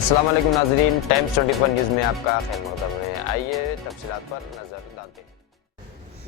अस्सलाम वालेकुम नाजरीन टाइम्स 24 न्यूज़ में आपका खैर मकदम है आइए तफसीलात पर नज़र डालते हैं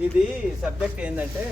ఇది సబ్జెక్ట్ ఏంటంటే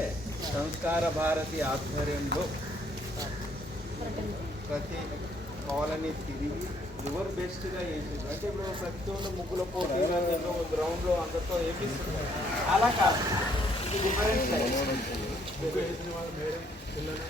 సంస్కార భారతి ఆధ్వర్యంలో ప్రతి కాలనీ తిరిగి ఎవరు బెస్ట్గా వేసింది అంటే ఇప్పుడు ప్రతి చోట ముగ్గుల పోటీలు అందులో గ్రౌండ్లో అందరితో వేపిస్తుంది అలా కాదు ఇది డిఫరెంట్ ముగ్గు వేసిన వాళ్ళు మేడం పిల్లలు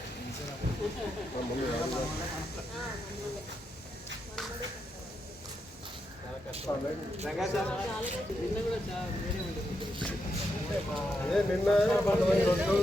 అదే నిన్న కొంతమంది రెండు.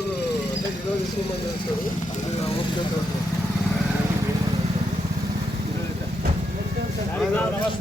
రోజులు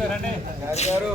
అంటే గారు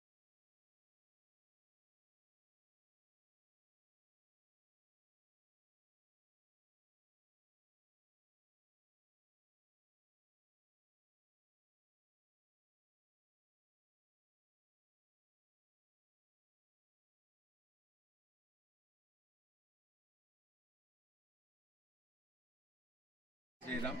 శ్రీరామ్.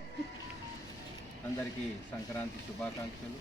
అందరికీ సంక్రాంతి శుభాకాంక్షలు.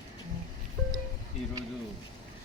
ఈరోజు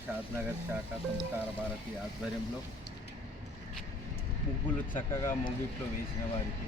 షాద్నగర్ శాఖ సంస్కార భారతి ఆధ్వర్యంలో ముగ్గులు చక్కగా ముగింపులో వేసిన వారికి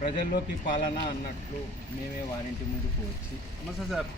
ప్రజల్లోకి పాలన అన్నట్లు మేమే వారింటి ముందుకు వచ్చి నమస్తే సార్.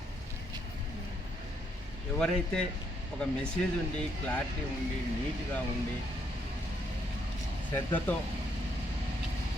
ఎవరైతే ఒక మెసేజ్ ఉండి క్లారిటీ ఉండి నీట్గా ఉండి శ్రద్ధతో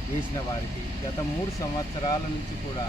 వేసిన వారికి గత మూడు సంవత్సరాల నుంచి కూడా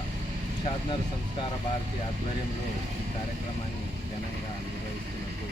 షాద్నర్ సంస్కార భారతి ఆధ్వర్యంలో ఈ కార్యక్రమాన్ని ఘనంగా నిర్వహిస్తున్నట్టు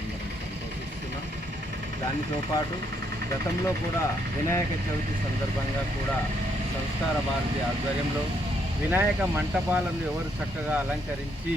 అందరం సంతోషిస్తున్నాం. దానితో పాటు గతంలో కూడా వినాయక చవితి సందర్భంగా కూడా సంస్కార భారతి ఆధ్వర్యంలో వినాయక మంటపాలను ఎవరు చక్కగా అలంకరించి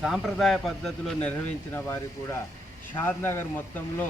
సాంప్రదాయ పద్ధతిలో నిర్వహించిన వారు కూడా షాద్నగర్ మొత్తంలో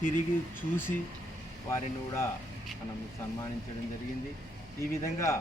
తిరిగి చూసి వారిని కూడా మనం సన్మానించడం జరిగింది. ఈ విధంగా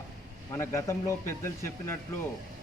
మన గతంలో పెద్దలు చెప్పినట్లు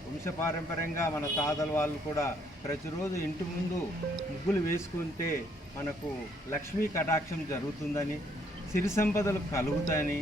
వంశపారంపర్యంగా మన తాతల వాళ్ళు కూడా ప్రతిరోజు ఇంటి ముందు ముగ్గులు వేసుకుంటే మనకు లక్ష్మీ కటాక్షం జరుగుతుందని సిరి సంపదలు కలుగుతాయని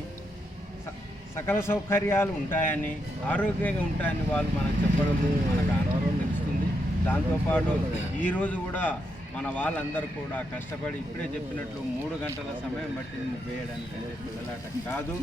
స- సకల సౌకర్యాలు ఉంటాయని ఆరోగ్యంగా ఉంటాయని వాళ్ళు మనకు చెప్పడం మనకు ఆనవరం తెలుస్తుంది. దాంతోపాటు ఈరోజు కూడా మన వాళ్ళందరూ కూడా కష్టపడి ఇప్పుడే చెప్పినట్లు మూడు గంటల సమయం పట్టింది వేయడానికి అంటే కాదు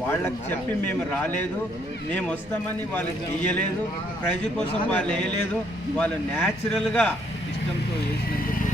వాళ్ళకి చెప్పి మేము రాలేదు మేము వస్తామని వాళ్ళకి వేయలేదు ప్రైజ్ కోసం వాళ్ళు వేయలేదు వాళ్ళు న్యాచురల్గా ఇష్టంతో వేసినందుకు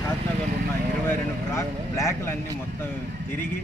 షాద్నగర్లో ఉన్న ఇరవై రెండు బ్లాక్ బ్లాక్లన్నీ మొత్తం తిరిగి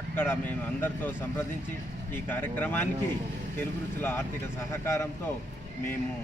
అక్కడ మేము అందరితో సంప్రదించి ఈ కార్యక్రమానికి తెలుగు రుచుల ఆర్థిక సహకారంతో మేము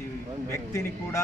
ప్రతి వ్యక్తిని కూడా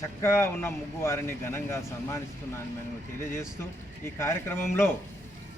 చక్కగా ఉన్న ముగ్గు వారిని ఘనంగా సన్మానిస్తున్నాను మేము తెలియజేస్తూ ఈ కార్యక్రమంలో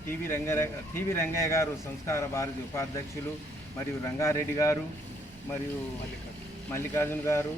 టీవీ రంగయ్య టీవీ రంగయ్య గారు సంస్కార భారతి ఉపాధ్యక్షులు మరియు రంగారెడ్డి గారు మరియు మల్లికార్జున్ గారు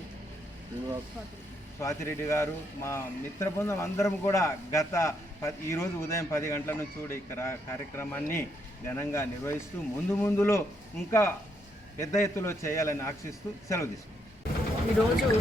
స్వాతిరెడ్డి గారు మా మిత్ర బృందం అందరం కూడా గత ప- ఈరోజు ఉదయం పది గంటల నుంచి కూడా ఇక్కడ కార్యక్రమాన్ని ఘనంగా నిర్వహిస్తూ ముందు ముందులో ఇంకా పెద్ద ఎత్తులో చేయాలని ఆశిస్తూ సెలవు తీసుకుంటాం ఈరోజు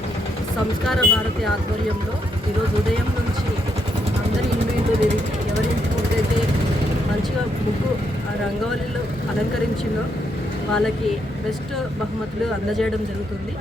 సంస్కార భారతి ఆధ్వర్యంలో ఈరోజు ఉదయం నుంచి అందరి ఇల్లు ఇల్లు తిరిగి ఎవరింటి ముందైతే మంచిగా ముగ్గు రంగవల్లిలో అలంకరించిందో వాళ్ళకి బెస్ట్ బహుమతులు అందజేయడం జరుగుతుంది.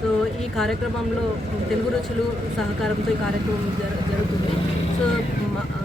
సో ఈ కార్యక్రమంలో తెలుగు రుచులు సహకారంతో ఈ కార్యక్రమం జరు- జరుగుతుంది. సో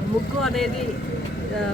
ముగ్గు అనేది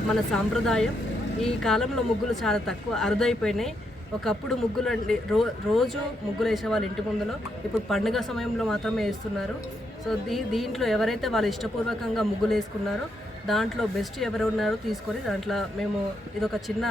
మన సాంప్రదాయం. ఈ కాలంలో ముగ్గులు చాలా తక్కువ అరుదైపోయినాయి. ఒకప్పుడు ముగ్గులు రో రోజు ముగ్గులు వేసేవాళ్ళు ఇంటి ముందులో ఇప్పుడు పండుగ సమయంలో మాత్రమే వేస్తున్నారు. సో దీ దీంట్లో ఎవరైతే వాళ్ళు ఇష్టపూర్వకంగా ముగ్గులు వేసుకున్నారో దాంట్లో బెస్ట్ ఎవరు ఉన్నారో తీసుకొని దాంట్లో మేము ఇదొక చిన్న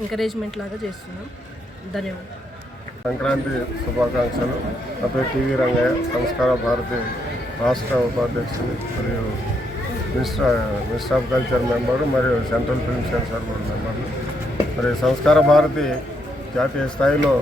ఎంకరేజ్మెంట్ లాగా చేస్తున్నాం. ధన్యవాదాలు. సంక్రాంతి శుభాకాంక్షలు. నా పేరు టీవీ రంగయ్య సంస్కార భారతి రాష్ట్ర ఉపాధ్యక్షుని మరియు minister minister of culture member మరియు సెంట్రల్ ఫిల్మ్ సెన్సార్ బోర్డు మెంబర్లు మరి సంస్కార భారతి జాతీయ స్థాయిలో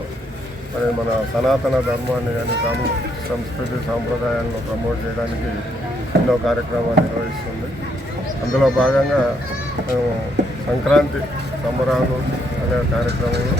మరి మన సనాతన ధర్మాన్ని కానీ సాము సంస్కృతి సాంప్రదాయాలను ప్రమోట్ చేయడానికి ఎన్నో కార్యక్రమాలు నిర్వహిస్తుంది. అందులో భాగంగా మేము సంక్రాంతి సంబరాలు అనే కార్యక్రమంలో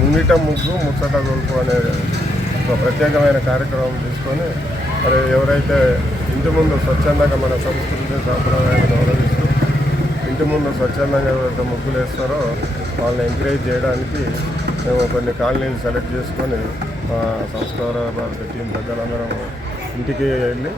ముంగిట ముగ్గు ముచ్చట గొలుపు అనే ఒక ప్రత్యేకమైన కార్యక్రమం తీసుకొని మరి ఎవరైతే ఇంటి ముందు స్వచ్ఛందంగా మన సంస్కృతి సాంప్రదాయాన్ని గౌరవిస్తూ ఇంటి ముందు స్వచ్ఛందంగా ఎవరైతే ముగ్గులు వేస్తారో వాళ్ళని ఎంకరేజ్ చేయడానికి మేము కొన్ని కాలనీలు సెలెక్ట్ చేసుకొని సంస్కార భారత టీం పెద్దలందరం ఇంటికి వెళ్ళి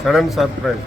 సడన్ సర్ప్రైజ్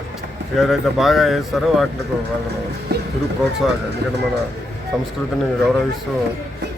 ఎవరైతే బాగా వేస్తారో వాటికి వాళ్ళను తిరుగు ప్రోత్సాహం ఎందుకంటే మన సంస్కృతిని గౌరవిస్తూ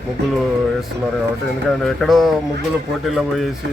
ముగ్గులు వేస్తున్నారు కాబట్టి ఎందుకంటే ఎక్కడో ముగ్గులు పోటీల్లో పోయేసి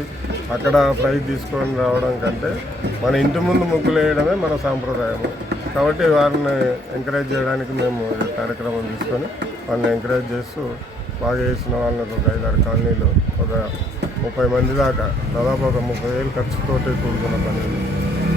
అక్కడ ప్రైజ్ తీసుకొని రావడం కంటే మన ఇంటి ముందు ముగ్గులు వేయడమే మన సాంప్రదాయం కాబట్టి వారిని ఎంకరేజ్ చేయడానికి మేము కార్యక్రమం తీసుకొని వాళ్ళని ఎంకరేజ్ చేస్తూ బాగా చేసిన వాళ్ళని ఒక ఐదారు కాలనీలు ఒక ముప్పై మంది దాకా దాదాపు ఒక ముప్పై వేలు ఖర్చుతోటి కూడుకున్న పని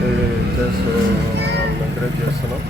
ఇది చేస్తూ వాళ్ళని ఎంకరేజ్ చేస్తున్నాం.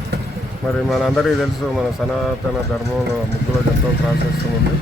మరి మనందరికీ తెలుసు మన సనాతన ధర్మంలో ముగ్గులో ఎంతో ప్రాసెస్ ఉంది.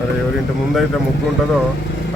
మరి ఎవరింటి ముందు అయితే ముగ్గు ఉంటుందో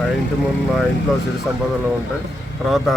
ఆ ఇంటి ముందు ఆ ఇంట్లో సిరి సంపదలు ఉంటాయి. తర్వాత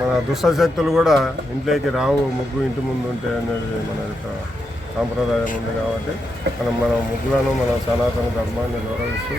మన దుష్టశక్తులు కూడా ఇంట్లోకి రావు ముగ్గు ఇంటి ముందు ఉంటే అనేది మన యొక్క సాంప్రదాయం ఉంది కాబట్టి మనం మన ముగ్గులను మన సనాతన ధర్మాన్ని గౌరవిస్తూ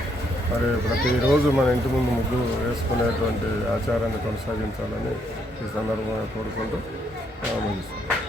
మరి ప్రతిరోజు మన ఇంటి ముందు ముగ్గు వేసుకునేటువంటి ఆచారాన్ని కొనసాగించాలని ఈ సందర్భంగా కోరుకుంటూ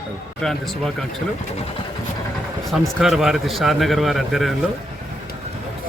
సంక్రాంతి శుభాకాంక్షలు. సంస్కార భారతి షార్నగర్ వారి ఆధ్వర్యంలో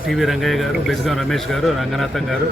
టీవీ రంగయ్య గారు బెజ్గాం రమేష్ గారు రంగనాథం గారు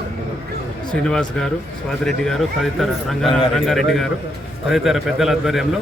శ్రీనివాస్ గారు స్వాతిరెడ్డి గారు తదితర రంగా రంగారెడ్డి గారు తదితర పెద్దల ఆధ్వర్యంలో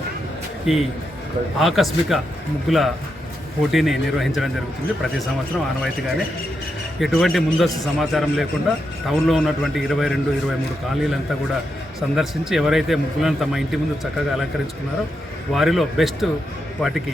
ఈ ఆకస్మిక ముగ్గుల పోటీని నిర్వహించడం జరుగుతుంది. ప్రతి సంవత్సరం ఆనవాయితీగానే ఎటువంటి ముందస్తు సమాచారం లేకుండా టౌన్లో ఉన్నటువంటి ఇరవై రెండు ఇరవై మూడు కాలనీలంతా కూడా సందర్శించి ఎవరైతే ముగ్గులను తమ ఇంటి ముందు చక్కగా అలంకరించుకున్నారో వారిలో బెస్ట్ వాటికి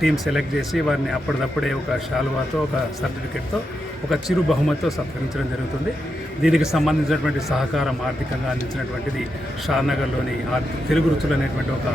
టీం సెలెక్ట్ చేసి వారిని అప్పటిదప్పుడే ఒక శాలువాతో ఒక సర్టిఫికెట్తో ఒక చిరు బహుమతితో సత్కరించడం జరుగుతుంది. దీనికి సంబంధించినటువంటి సహకారం ఆర్థికంగా అందించినటువంటిది షార్నగర్లోని ఆర్- తెలుగు రుచులు అనేటువంటి ఒక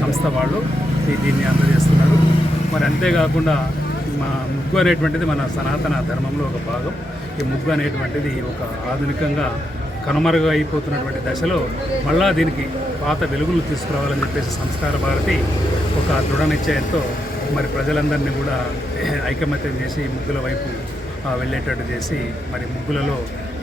సంస్థ వాళ్ళు దీన్ని అందజేస్తున్నారు. మరి అంతేకాకుండా మా ముగ్గు అనేటువంటిది మన సనాతన ధర్మంలో ఒక భాగం. ఈ ముగ్గు అనేటువంటిది ఒక ఆధునికంగా కనుమరుగు అయిపోతున్నటువంటి దశలో మళ్ళా దీనికి పాత వెలుగులు తీసుకురావాలని చెప్పేసి సంస్కార భారతి ఒక దృఢ నిశ్చయంతో మరి ప్రజలందరినీ కూడా ఐకమత్యం చేసి ముగ్గుల వైపు వెళ్ళేటట్టు చేసి మరి ముగ్గులలో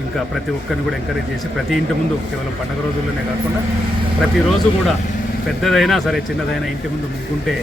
ఇంకా ప్రతి ఒక్కరిని కూడా ఎంకరేజ్ చేసి ప్రతి ఇంటి ముందు కేవలం పండగ రోజుల్లోనే కాకుండా ప్రతిరోజు కూడా పెద్దదైనా సరే చిన్నదైనా ఇంటి ముందు ముగ్గుంటే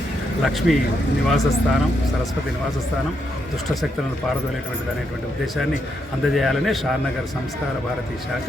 లక్ష్మి నివాస స్థానం సరస్వతి నివాస స్థానం దుష్టశక్తులను పారదోలేటువంటిది అనేటువంటి ఉద్దేశాన్ని అందజేయాలనే షార్నగర్ సంస్కార భారతి శాఖ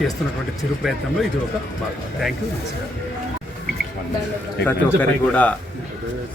చేస్తున్నటువంటి చిరు ప్రయత్నంలో ఇది ఒక భాగం. థ్యాంక్ యూ ప్రతి ఒక్కరికి కూడా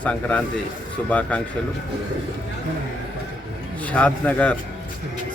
సంక్రాంతి శుభాకాంక్షలు. షాద్నగర్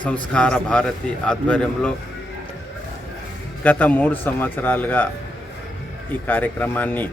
సంస్కార భారతి ఆధ్వర్యంలో గత మూడు సంవత్సరాలుగా ఈ కార్యక్రమాన్ని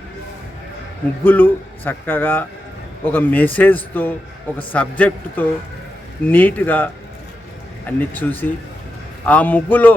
ముగ్గులు చక్కగా ఒక మెసేజ్తో ఒక సబ్జెక్టుతో నీట్గా అన్ని చూసి ఆ ముగ్గులో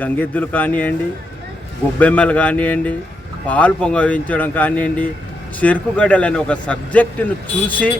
గంగెద్దులు కానివ్వండి గొబ్బెమ్మలు కానివ్వండి పాలు పొంగవించడం కానివ్వండి చెరుకు అనే ఒక సబ్జెక్టును చూసి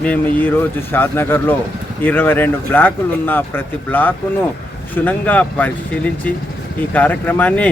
మేము ఈరోజు షాద్నగర్లో ఇరవై రెండు బ్లాకులు ఉన్న ప్రతి బ్లాకును క్షుణ్ణంగా పరిశీలించి ఈ కార్యక్రమాన్ని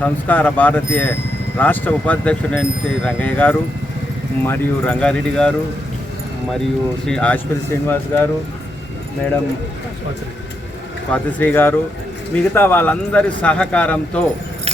సంస్కార భారతీయ రాష్ట్ర ఉపాధ్యక్షుడైన రంగయ్య గారు మరియు రంగారెడ్డి గారు మరియు శ్రీ ఆశ్వరి శ్రీనివాస్ గారు మేడం స్వాతిశ్రీ గారు మిగతా వాళ్ళందరి సహకారంతో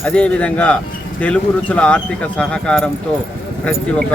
అదేవిధంగా తెలుగు రుచుల ఆర్థిక సహకారంతో ప్రతి ఒక్క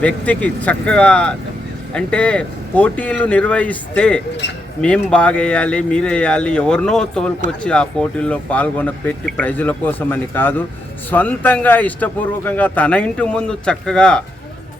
వ్యక్తికి చక్కగా అంటే పోటీలు నిర్వహిస్తే మేము బాగేయాలి మీరేయాలి ఎవరినో తోలుకొచ్చి ఆ పోటీల్లో పాల్గొన పెట్టి ప్రజల కోసమని కాదు సొంతంగా ఇష్టపూర్వకంగా తన ఇంటి ముందు చక్కగా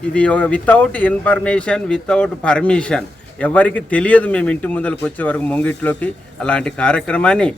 ఇది వితౌట్ ఇన్ఫర్మేషన్ వితౌట్ పర్మిషన్ ఎవరికి తెలియదు మేము ఇంటి ముందరకు వచ్చే వరకు ముంగిట్లోకి. అలాంటి కార్యక్రమాన్ని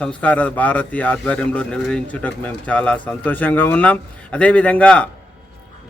సంస్కార భారతి ఆధ్వర్యంలో నిర్వహించుటకు మేము చాలా సంతోషంగా ఉన్నాం. అదేవిధంగా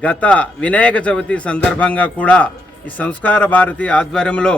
గత వినాయక చవితి సందర్భంగా కూడా ఈ సంస్కార భారతి ఆధ్వర్యంలో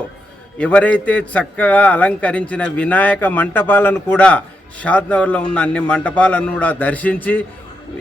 ఎవరైతే చక్కగా అలంకరించిన వినాయక మంటపాలను కూడా షాద్నగర్లో ఉన్న అన్ని మంటపాలను కూడా దర్శించి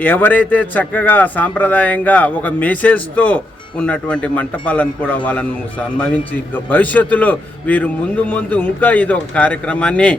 ఎవరైతే చక్కగా సాంప్రదాయంగా ఒక మెసేజ్తో ఉన్నటువంటి మంటపాలను కూడా వాళ్ళను సన్మానించి భవిష్యత్తులో వీరు ముందు ముందు ఇంకా ఇది ఒక కార్యక్రమాన్ని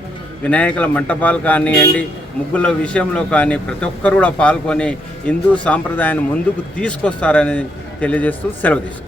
వినాయకుల మంటపాలు కానివ్వండి ముగ్గుల విషయంలో కానీ ప్రతి ఒక్కరు కూడా పాల్గొని హిందూ సాంప్రదాయాన్ని ముందుకు తీసుకొస్తారని తెలియజేస్తూ సెలవు తీసుకుంటారు